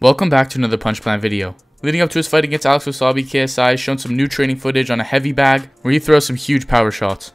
Welcome back to another Punch Plan video. Leading up to his fight against Alex Wassabi, KSI has shown some new training footage on a heavy bag where he throws some huge power shots.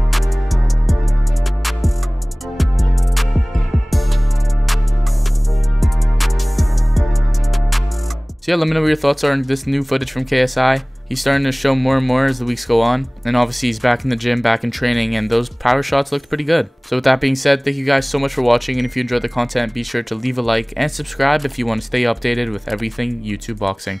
So yeah, let me know what your thoughts are on this new footage from KSI. He's starting to show more and more as the weeks go on. And obviously he's back in the gym, back in training, and those power shots looked pretty good. So with that being said, thank you guys so much for watching. And if you enjoyed the content, be sure to leave a like and subscribe if you want to stay updated with everything YouTube boxing.